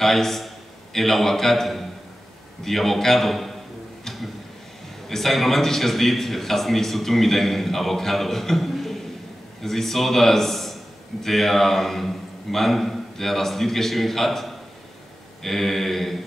heißt El Aguacate, die Avocado. Es ist ein romantisches Lied, es hat nichts zu tun mit einem Avocado. Es ist so, dass der Mann, der das Lied geschrieben hat, äh,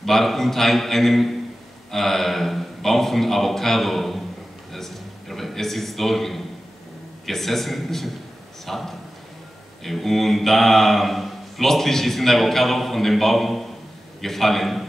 war unter einem äh, Baum von Avocado. Es, es ist dort gesessen, und da plötzlich ist ein Avocado von dem Baum gefallen.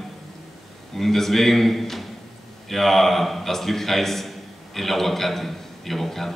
Und deswegen, ja, das Lied heißt El Aguacate, die Avocado.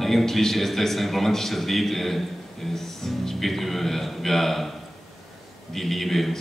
Eigentlich ist das ein romantisches Lied, äh, es spricht über, über die Liebe und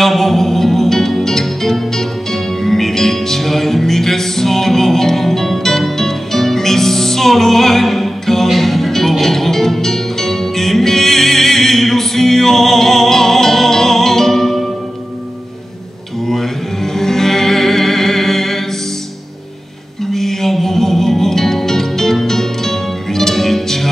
amor mi dicha y mi tesoro mi solo hay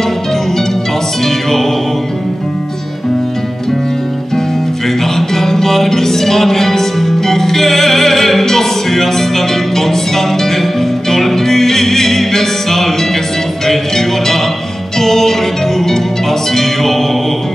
con tu pasión. Ven a calmar mis males, mujer, no seas tan inconstante, no olvides al que sufre llora por tu pasión.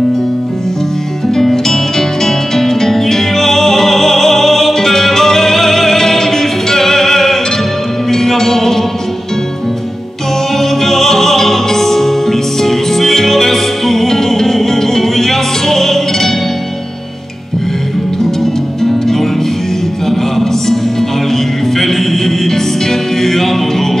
al infeliz que te adoró,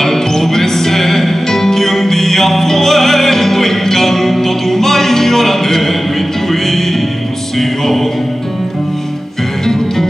al pobre ser que un día fue tu encanto, tu mayor anhelo y tu ilusión. Pero tú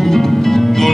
no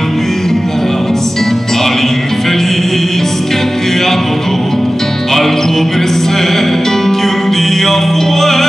al infeliz que te adoró, al pobre ser que un día fue